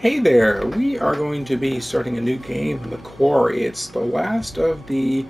Hey there, we are going to be starting a new game, The Quarry. It's the last of the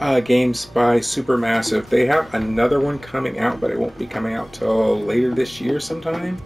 uh, games by Supermassive. They have another one coming out, but it won't be coming out till later this year sometime.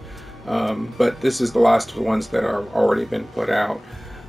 Um, but this is the last of the ones that are already been put out.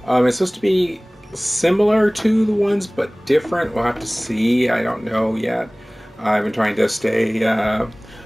Um, it's supposed to be similar to the ones, but different. We'll have to see. I don't know yet. I've been trying to stay uh,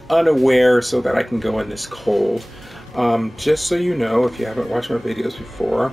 unaware so that I can go in this cold. Um, just so you know, if you haven't watched my videos before,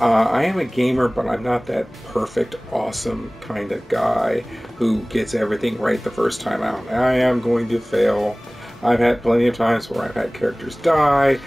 uh, I am a gamer, but I'm not that perfect, awesome kind of guy who gets everything right the first time out. I am going to fail. I've had plenty of times where I've had characters die.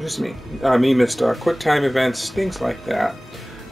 Just me. Me missed uh, quick time events, things like that.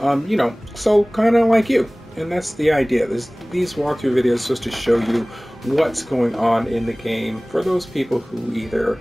Um, you know, so kind of like you. And that's the idea. This, these walkthrough videos just to show you what's going on in the game for those people who either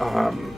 um,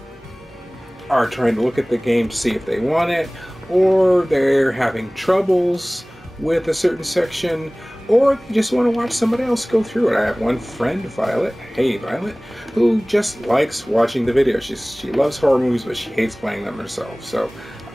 are trying to look at the game to see if they want it, or they're having troubles with a certain section, or they just want to watch somebody else go through it. I have one friend, Violet, hey Violet, who just likes watching the videos. She's, she loves horror movies, but she hates playing them herself. So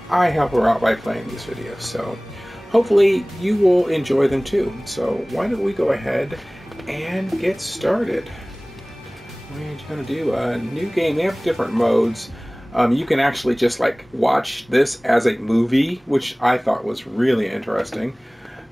I help her out by playing these videos. So hopefully you will enjoy them too. So why don't we go ahead and get started? We're to do a new game. They have different modes. Um, you can actually just like watch this as a movie, which I thought was really interesting.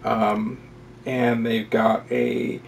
Um, and they've got a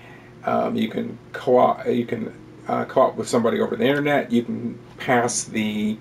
um, you can co-op you can uh, co-op with somebody over the internet. You can pass the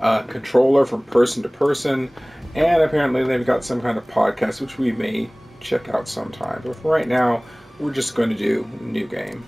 uh, controller from person to person, and apparently they've got some kind of podcast which we may check out sometime. But for right now, we're just going to do new game.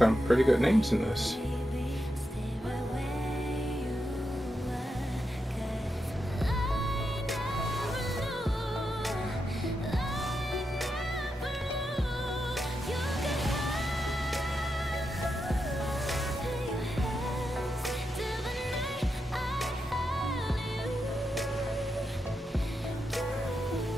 Some pretty good names in this.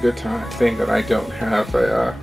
Good time thing that I don't have a uh,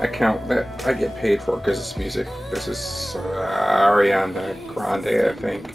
account that I get paid for because it's music. This is uh, Ariana Grande, I think,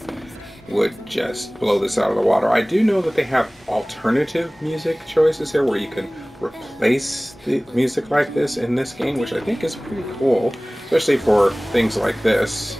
would just blow this out of the water. I do know that they have alternative music choices here where you can replace the music like this in this game, which I think is pretty cool, especially for things like this.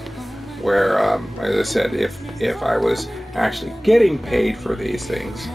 Where, um, as I said, if if I was actually getting paid for these things,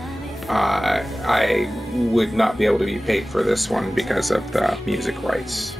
uh, I would not be able to be paid for this one because of the music rights.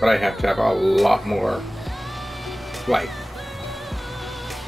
But I have to have a lot more, like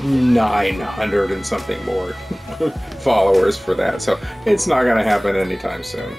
900 and something more followers for that. So it's not going to happen anytime soon.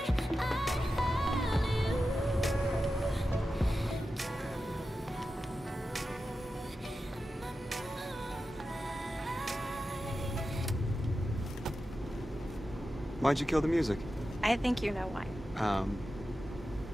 Why'd you kill the music? I think you know why. Um,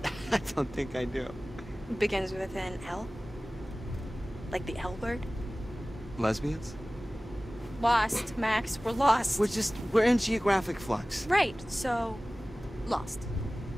I don't think I do. Begins with an L. Like the L word. Lesbians? Lost, Max. We're lost. We're just, we're in geographic flux. Right, so lost.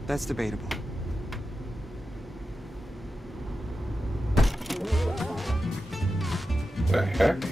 That's debatable. The heck?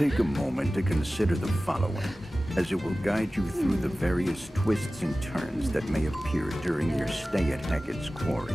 Take a moment to consider the following, as it will guide you through the various twists and turns that may appear during your stay at Hackett's Quarry.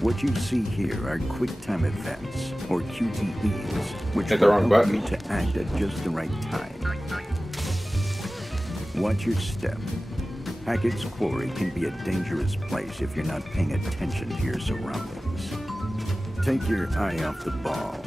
What you see here are quick-time events, or QTEs, which Hit the wrong button. you to act at just the right time. Watch your step. Hackett's Quarry can be a dangerous place if you're not paying attention to your surroundings. Take your eye off the ball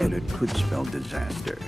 and it could spell disaster.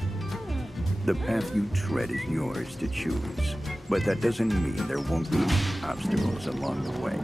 The path you tread is yours to choose, but that doesn't mean there won't be obstacles along the way.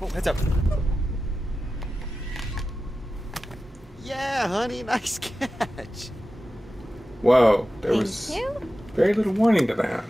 Oh, heads up. Yeah, honey, nice catch. Whoa, there Thank was you. very little warning to that.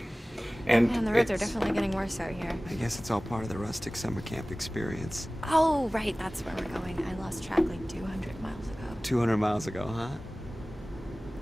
And Man, the roads are definitely getting worse out here. I guess it's all part of the rustic summer camp experience. Oh, right, that's where we're going. I lost track like 200 miles ago. 200 miles ago, huh?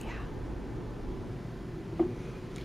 Yeah.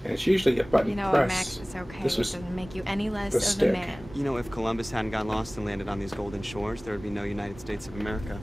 and it's usually a button You know press. what, Max? It's okay. This it was doesn't make you any less the of stick. a man. You know, if Columbus hadn't gone lost and landed on these golden shores, there would be no United States of America.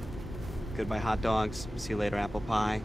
Goodbye hot dogs. See you later apple pie.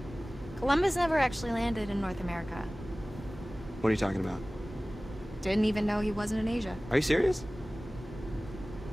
Columbus never actually landed in North America. What are you talking about? Didn't even know he wasn't in Asia. Are you serious?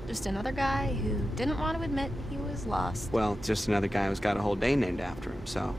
Just another guy who didn't want to admit he was lost. Well, just another guy who's got a whole day named after him, so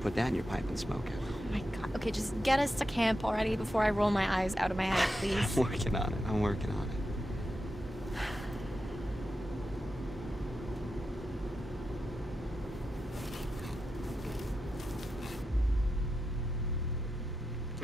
put that in your pipe and smoke it. Oh my god. Okay, just get us to camp already before I roll my eyes out of my head, please. I'm working on it. I'm working on it.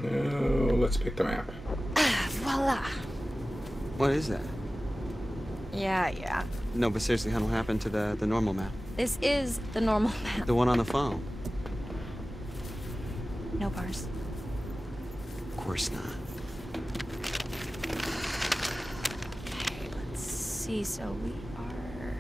Oh, let's pick the map. Voila. What is that? Yeah, yeah. No, but seriously, hun, what happened to the, the normal map? This is the normal map. The one on the phone? No bars. Of course not. Okay, let's see. So we are.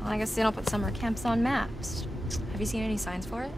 Well, I guess they don't put summer camps on maps. Have you seen any signs for it?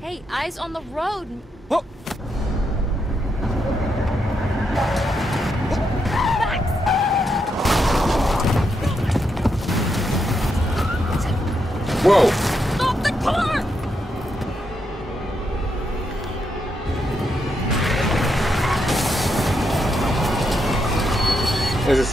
Hey, eyes on the road.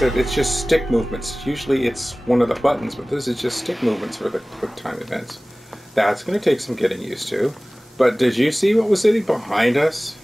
Said, it's just stick movements. Usually it's one of the buttons, but this is just stick movements for the quick time events. That's going to take some getting used to. But did you see what was sitting behind us?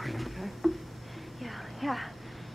Are you okay? Yeah, yeah.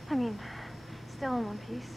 I mean, still in one piece.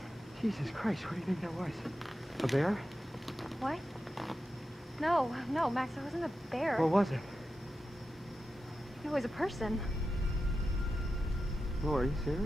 Jesus Christ, what do you think that was? A bear? What? No, no, Max, it wasn't a bear. What was it? It was a person. Are you serious?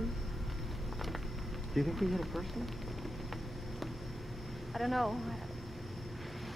Do you think we hit a person? I don't know.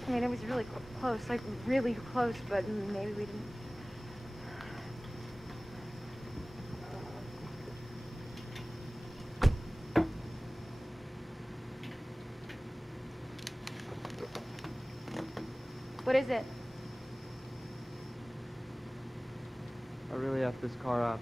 I mean, it was really cl- close, like really close, but maybe we didn't. What is it? I really effed this car up.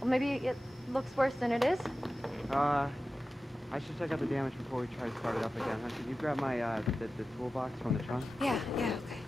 Well, maybe it looks worse than it is. Uh, I should check out the damage before we try to start it up again. Huh? Could you grab my, uh, the, the toolbox from the trunk? Yeah, yeah, okay.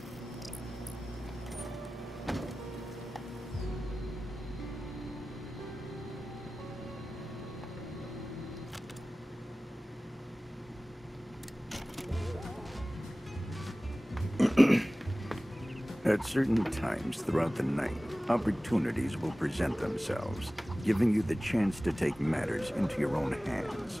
At certain times throughout the night, opportunities will present themselves, giving you the chance to take matters into your own hands.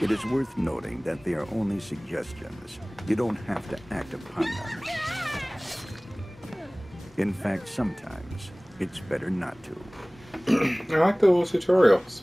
It is worth noting that they are only suggestions. You don't have to act upon them. In fact, sometimes it's better not to. I like those tutorials.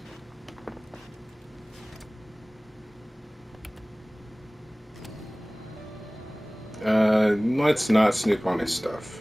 Let's not snoop on his stuff.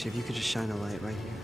Actually, if you could just shine a light right here.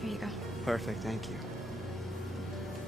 Here you go. Perfect, thank you.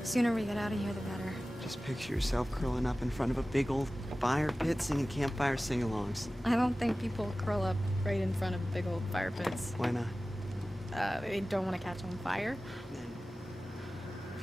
The Sooner we get out of here, the better. Just picture yourself curling up in front of a big old fire pit singing campfire sing-alongs. I don't think people curl up right in front of big old fire pits. Why not? Uh, they don't want to catch on fire. Then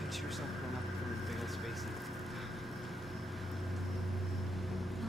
picture yourself curling up in front of a big old space.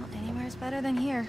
Well, anywhere's better than here.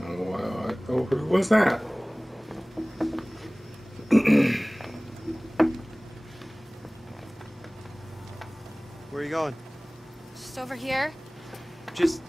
Oh, uh, oh, who was that? Where are you going? Just over here. Just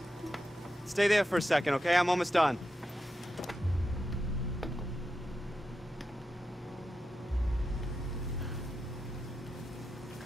stay there for a second, okay? I'm almost done.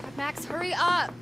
God, Max, hurry up!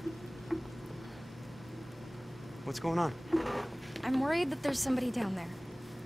What's going on? I'm worried that there's somebody down there.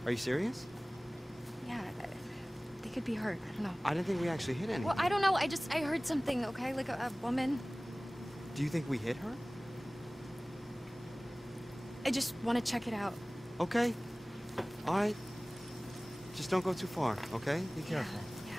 Are you serious? Could be hurt. I don't know. I didn't think we actually hit anyone. Well, I don't know. I just I heard something. Okay, like a, a woman. Do you think we hit her? I just want to check it out. Okay. All right. Just don't go too far, okay? Be careful. Yeah.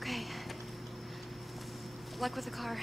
Okay. Luck with the car.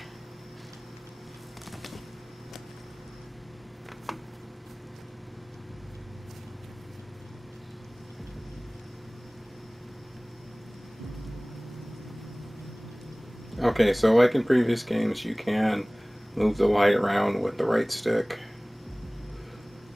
Okay, so like in previous games, you can move the light around with the right stick.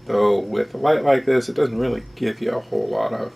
Though with a light like this, it doesn't really give you a whole lot of.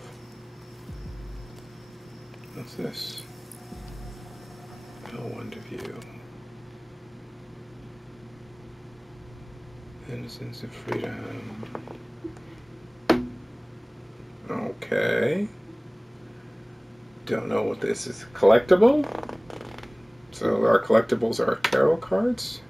What's this? Innocence of freedom. Okay. Don't know what this is. Collectible? So our collectibles are tarot cards.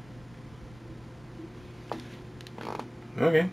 Okay.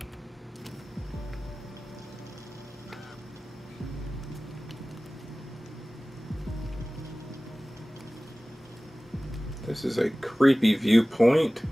This is a creepy viewpoint.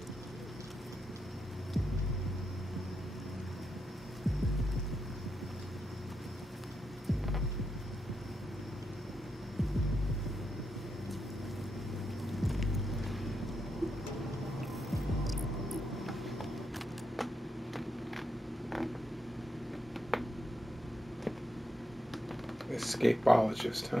Escapologist, huh?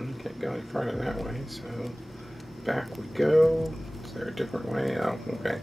Okay, going farther that way, so back we go. Is there a different way? Oh, okay.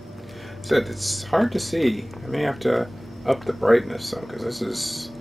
Said it's hard to see. I may have to up the brightness some because this is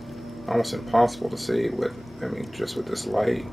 almost impossible to see with, I mean, just with this light.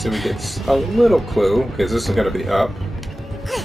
So we get a little clue because this is going to be up. Hey,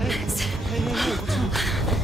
hey, hey, what's wrong?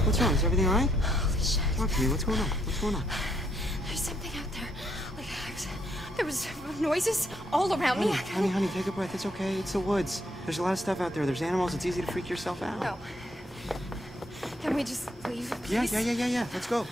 What's wrong? Is everything all right? Holy shit. Talk to me. What's going on? What's going on? There's something out there. Like, was, there was noises all around Honey, me. Oh, honey, honey, take a breath. It's okay. It's the woods. There's a lot of stuff out there. There's animals. It's easy to freak yourself out. No. Can we just leave, Yeah, yeah, yeah, yeah, yeah. Let's go.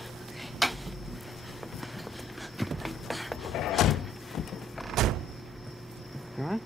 You all right?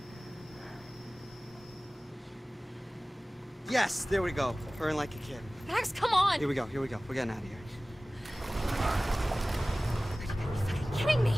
Yes, there we go. Purring like a kid. Max, come on! Here we go. Here we go. We're getting out of here. Are you kidding me?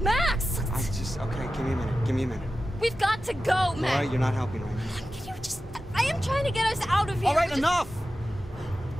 Max! I just okay. Give me a minute. Give me a minute. We've got to go, All Max! right, you're not helping right now. Can you just... I am trying to get us out of here. All right, Just- enough.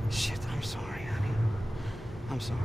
Shit, I'm sorry, honey. I'm sorry.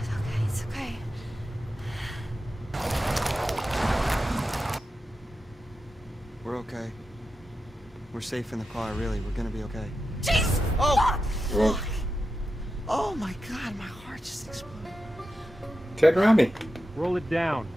It's okay, it's okay. We're okay. We're safe in the car. Really, we're gonna be okay. Jeez! Oh! Well, Oh my God, my heart just exploded. Ted Raimi. Roll it down.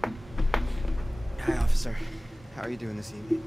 Hi, officer. How are you doing this evening?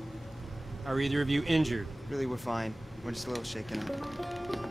Are either of you injured? Really, we're fine. We're just a little shaken up.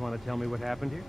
Want to tell me what happened here?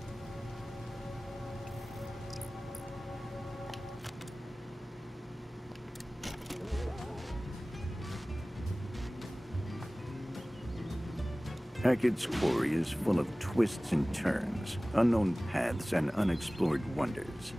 Hackett's Quarry is full of twists and turns, unknown paths, and unexplored wonders.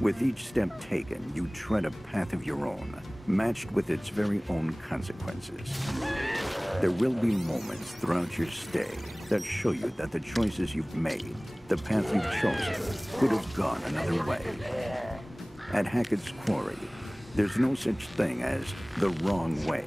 With each step taken, you tread a path of your own, matched with its very own consequences. There will be moments throughout your stay that show you that the choices you've made, the path you've chosen, could have gone another way. At Hackett's Quarry, there's no such thing as the wrong way.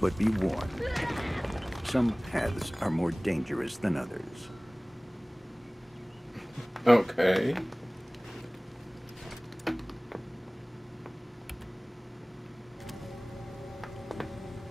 But be warned, some paths are more dangerous than others. Okay.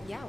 Yeah.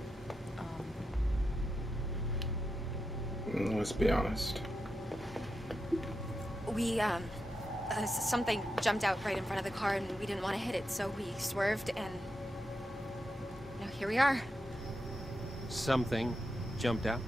Let's be honest. we, um, uh, something jumped out right in front of the car and we didn't want to hit it, so we swerved and. Now here we are. Something jumped out.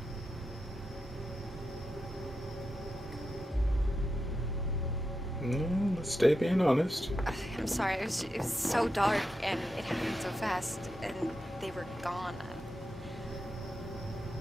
Mm, let's stay being honest. I'm sorry, it was, it was so dark and it happened so fast and they were gone.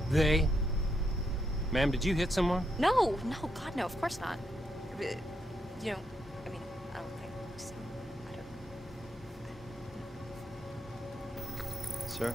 They. Ma'am, did you hit someone? No, no, God, no, of course not. Uh, You know, I mean, I don't think so. I don't. Sir?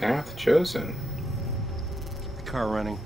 Path chosen. The car running.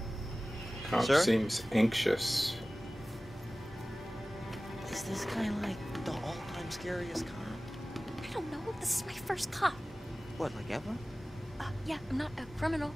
Cop Sir? seems anxious. Is this guy like the all-time scariest cop? I don't know. This is my first cop. What, like ever? Uh, yeah, I'm not a criminal.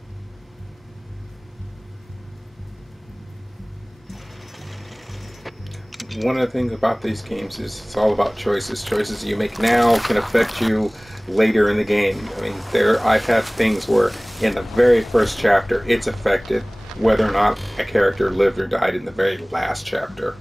One of the things about these games is it's all about choices. Choices you make now can affect you later in the game. I mean, there I've had things where in the very first chapter it's affected whether or not a character lived or died in the very last chapter.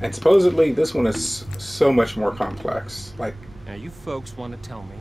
And supposedly this one is so much more complex. Like Now, you folks want to tell me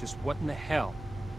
just what in the hell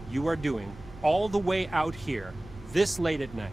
you are doing all the way out here this late at night.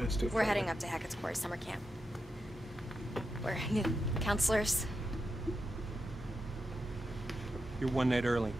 Let's We're heading up to Hackett's Quarry summer camp. We're new counselors. You're one night early.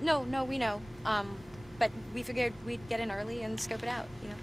No, no, we know. Um, but we figured we'd get in early and scope it out. You know,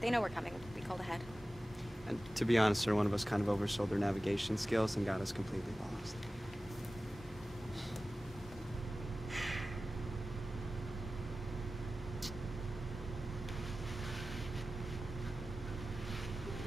they know we're coming. We called ahead. And to be honest, sir, one of us kind of oversold their navigation skills and got us completely lost.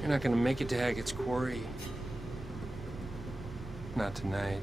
You're not gonna make it to Hackett's Quarry. Not tonight.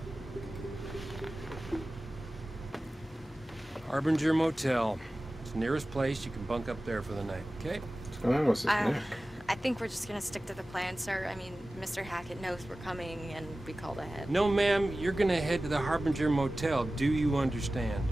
Harbinger Motel. It's the nearest place you can bunk up there for the night, okay? What's going on with his Uh, neck? I think we're just gonna stick to the plan, sir. I mean, Mr. Hackett knows we're coming, and we called ahead. No, ma'am, you're gonna head to the Harbinger Motel. Do you understand?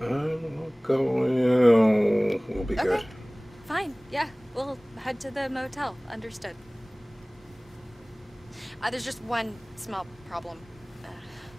I'm going. We'll be good. Okay. Fine. Yeah, we'll head to the motel. Understood. Uh, there's just one small problem. Uh,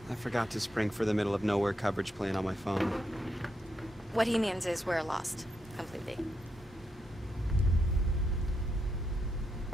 I forgot to spring for the middle of nowhere coverage plan on my phone. what he means is we're lost completely.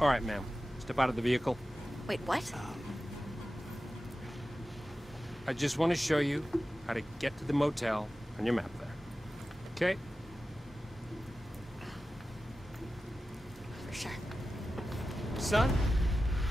All right, ma'am. Step out of the vehicle. Wait, what? I just want to show you how to get to the motel on your map there. Okay? For sure. Son,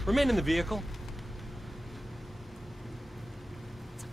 remain in the vehicle. It's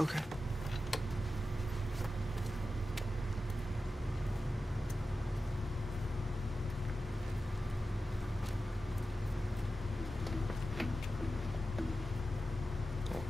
okay. Okay.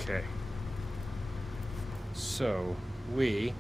Okay. So, we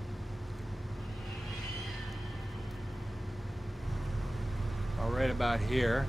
are right about here.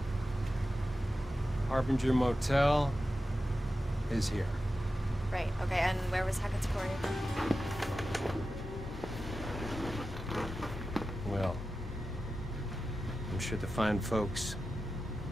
Harbinger Motel is here. Right. Okay. And where was Hackett's Quarry? Well, I'm sure the fine folks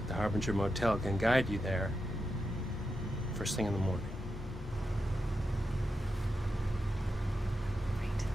at the Harbinger Motel can guide you there first thing in the morning. Right.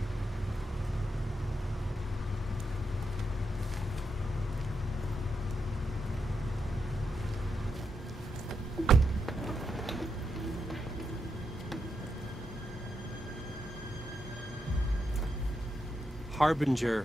Harbinger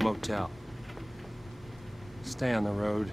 Motel. Stay on the road.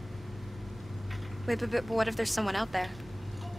Wait, but, but what if there's someone out there?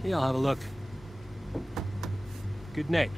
Yeah, I'll have a look. Good night.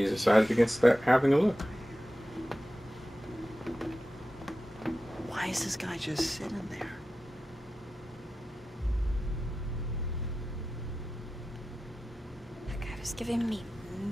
He's decided against that having a look. Why is this guy just sitting there? That guy was giving me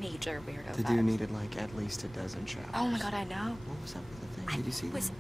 major weirdo The vibes. dude needed like at least a dozen shots. Oh my god, I know. What was up with the thing? Did you see Was, that?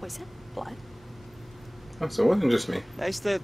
was it blood? Oh, so it wasn't just me. Nice to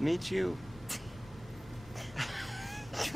meet you.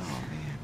oh man.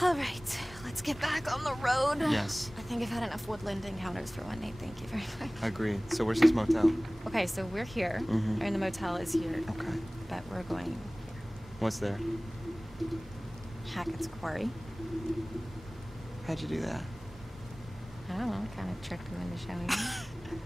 All right, let's get back on the road. Yes. I think I've had enough woodland encounters for one night. Thank you very much. Agreed. So where's this motel? Okay, so we're here, Mhm. and the motel is here, Okay. but we're going What's there? Hackett's Quarry. How'd you do that? I don't know, kind of tricked him into showing me.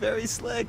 Very slick.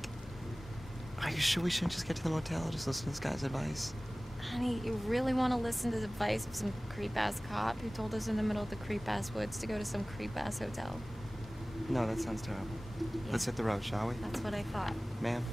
Are you sure we shouldn't just get to the motel? Just listen to this guy's advice. Honey, you really want to listen to the advice of some creep ass cop who told us in the middle of the creep ass woods to go to some creep ass hotel? No, that sounds terrible. Let's hit the road, shall we? That's what I thought. Ma'am?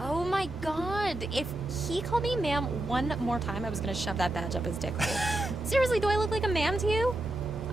Oh my god! If he called me ma'am one more time, I was gonna shove that badge up his dick. Seriously, do I look like a ma'am to you?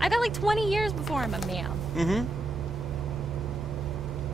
I got like 20 years before I'm a ma'am. Mm-hmm.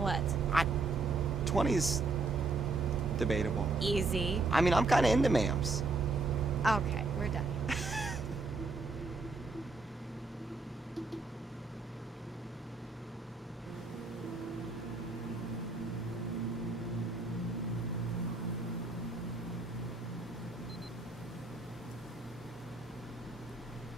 What? I... 20's debatable. Easy. I mean, I'm kind of into ma'ams. Okay, we're done.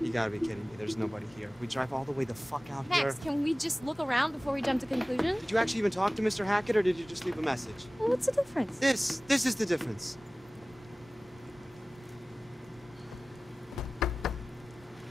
You gotta be kidding me. There's nobody here. We drive all the way the fuck out here. Next, can we just look around before we jump to conclusions? Did you actually even talk to Mr. Hackett, or did you just leave a message? Well, what's the difference? This, this is the difference.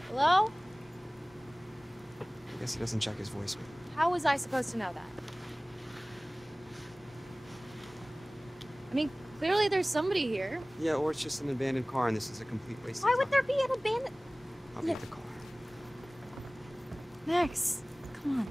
Hello? I guess he doesn't check his voicemail. How was I supposed to know that? I mean, clearly there's somebody here. Yeah, or it's just an abandoned car, and this is a complete waste Why would there be an abandoned... I'll get the car. Max, come on.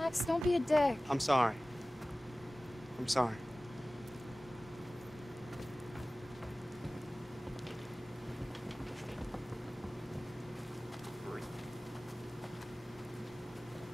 Max, don't be a dick. I'm sorry. I'm sorry.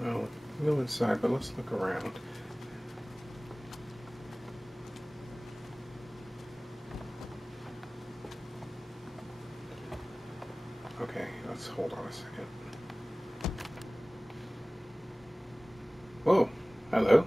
Oh, we'll go inside, but let's look around. Okay, let's hold on a second. Whoa, hello.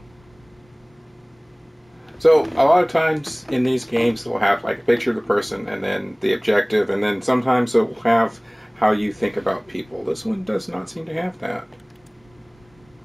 So a lot of times in these games they'll have like a picture of the person and then the objective and then sometimes they'll have how you think about people. This one does not seem to have that.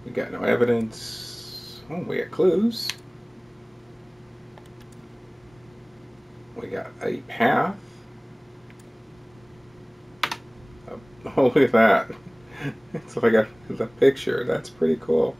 We got no evidence. Oh, we got clues. We got a path. Oh, look at that. It's like a, the picture. That's pretty cool.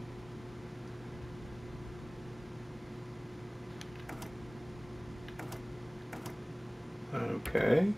Okay.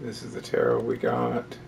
This is the tarot we got.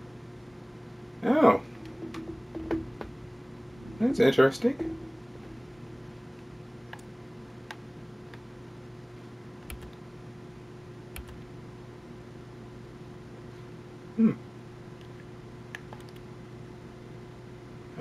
Oh. That's interesting.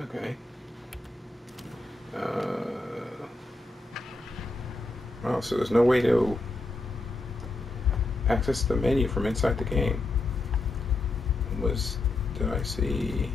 Okay. Uh, oh, so there's no way to access the menu from inside the game. Was did I see?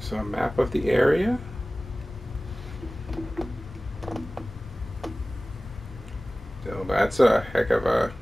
So a map of the area. So that's a heck of a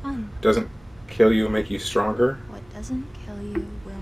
Fun. doesn't kill you, make you stronger. What doesn't kill you will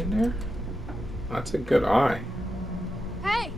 in there? That's a good eye. Hey!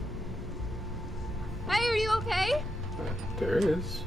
Hey, are you okay? There is.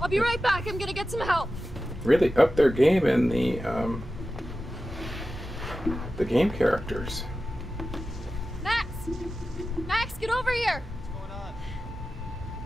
I'll be right back. I'm gonna get some help. Really up their game in the um, the game characters. Max! Max, get over here! What's going on?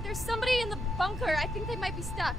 There's somebody in the bunker. I think they might be stuck.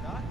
Stuck?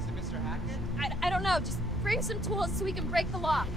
Is it Mr. Hackett? I, I don't know. Just bring some tools so we can break the lock.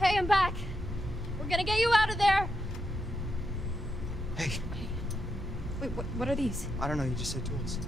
Hey, I'm back. We're gonna get you out of there. Hey, Wait, what, what are these? I don't know, you just said tools.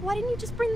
Why didn't you just bring...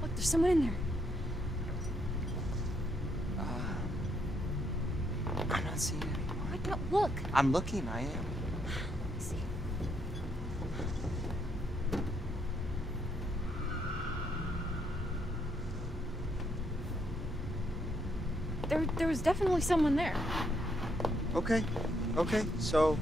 Look, there's someone in there. Uh, I'm not seeing anyone. Look? I'm looking, I am. Let's see. There, there was definitely someone there. Okay, okay, so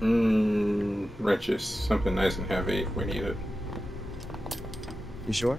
Mmm, wrenches. Something nice and heavy if we need it. you sure?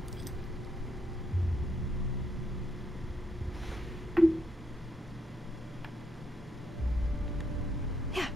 Yeah,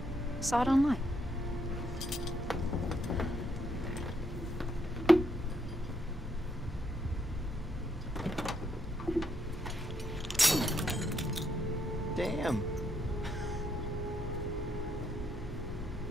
saw it online.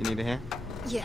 You need a hand? Yeah.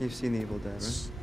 You've seen The Evil Dead, right?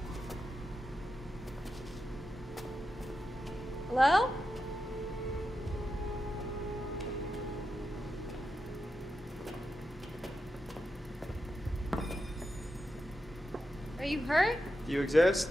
Hurt? Do you exist?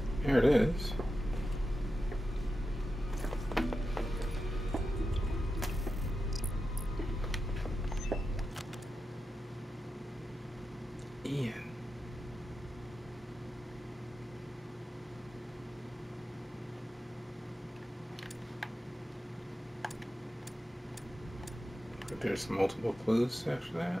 There's multiple clues after that.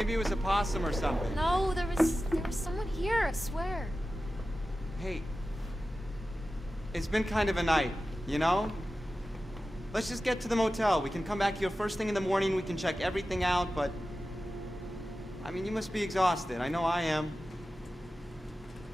Maybe it was a possum or something. No, there was there was someone here, I swear. Hey, it's been kind of a night, you know? Let's just get to the motel. We can come back here first thing in the morning. We can check everything out, but. I mean, you must be exhausted. I know I am.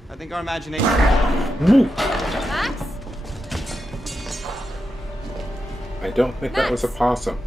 I think our imagination. Max? I don't think that was a possum.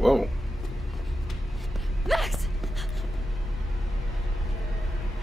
Whoa. Max!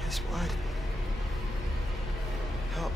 Yes, what? Help.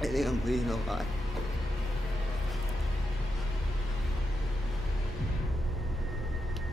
I think I'm bleeding a lot.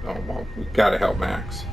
Oh, well, we gotta help Max.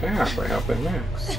Path by helping Max.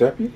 Deputy?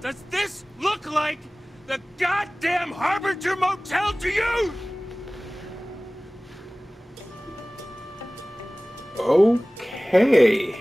Does this look like the goddamn Harbinger Motel to you? Okay.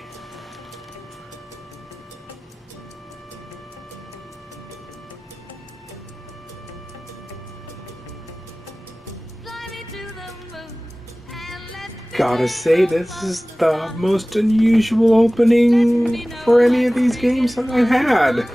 Gotta say, this is the most unusual opening for any of these games I've had.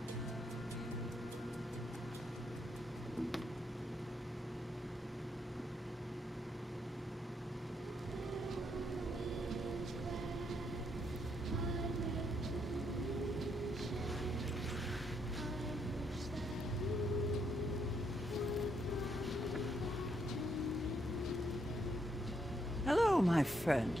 My friend.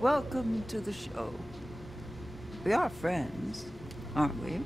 Welcome to the show. We are friends, aren't we?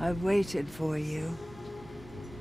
I've waited for you.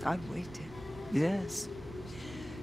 I've waited. Yes.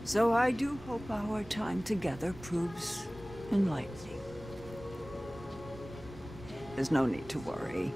So I do hope our time together proves enlightening. There's no need to worry.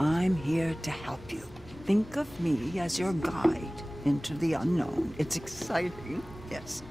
I'm here to help you. Think of me as your guide into the unknown. It's exciting, yes,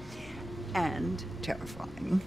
and terrifying.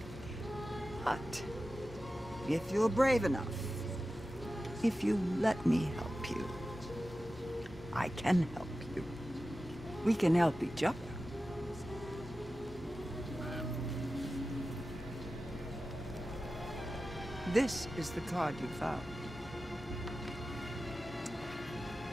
But if you're brave enough, if you let me help you, I can help you. We can help each other. This is the card you found.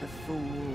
The fool.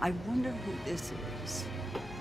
I wonder who this is.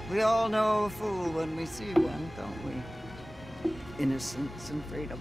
We all know a fool when we see one, don't we? Innocence and freedom.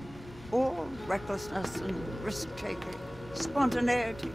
Or recklessness and risk-taking. Spontaneity.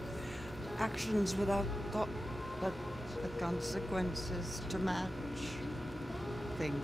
Actions without thought, but the consequences to match. Think.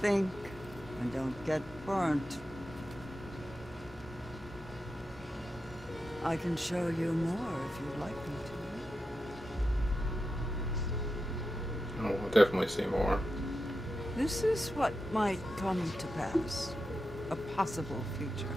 Think and don't get burnt. I can show you more if you'd like me to. Oh, we'll definitely see more. This is what might come to pass. A possible future.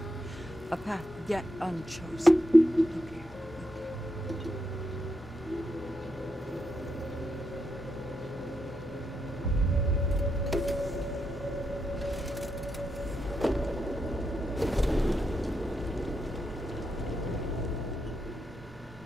A path yet unchosen. Look here. Look here.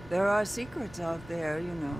There are secrets out there, you know.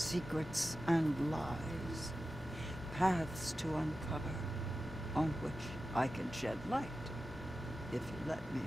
Secrets and lies. Paths to uncover, on which I can shed light, if you let me.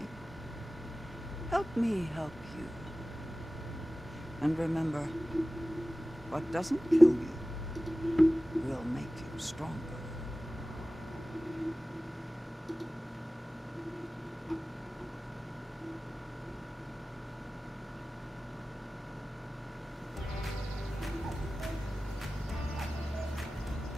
Help me help you. And remember, what doesn't kill you will make you stronger.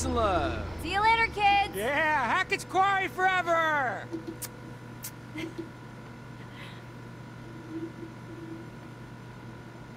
Peace and love. See you later, kids. Yeah, Hackett's Quarry forever.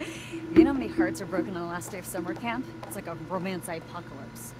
You know how many hearts are broken on the last day of summer camp? It's like a romance apocalypse.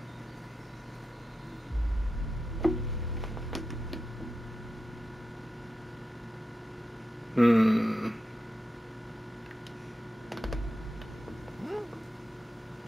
Hmm.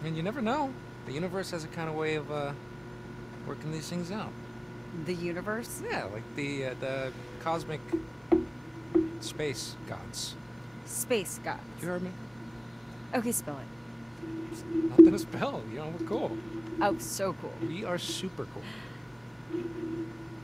And you never know. The universe has a kind of way of uh, working these things out. The universe? Yeah, like the uh, the cosmic space gods. Space gods. You heard me? Okay, spell it. Nothing to spell. You know, we're cool. Oh, so cool. We are super cool.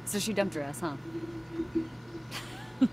So she dumped her ass, huh?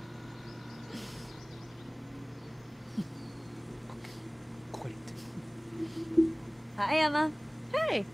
Quit. Hi, Emma. Hey.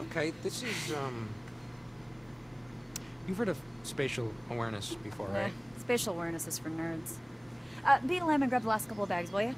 Okay, this is um. You've heard of spatial awareness before, right? Spatial awareness is for nerds. Uh, beat a lamb and grab the last couple of bags, will you?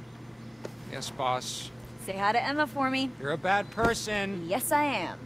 Yes, boss. Say hi to Emma for me. You're a bad person. Yes, I am.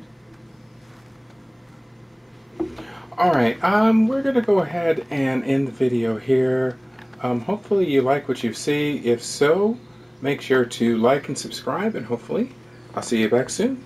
All right, um, we're gonna go ahead and end the video here. Um, hopefully you like what you see. If so, make sure to like and subscribe, and hopefully I'll see you back soon.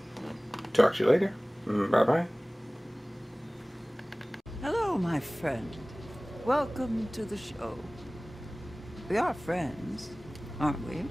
Talk to you later. Mm, bye bye. Hello, my friend. Welcome to the show. We are friends, aren't we?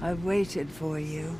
I've waited for you.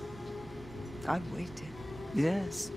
I've waited, yes.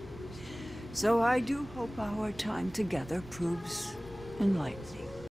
So I do hope our time together proves enlightening.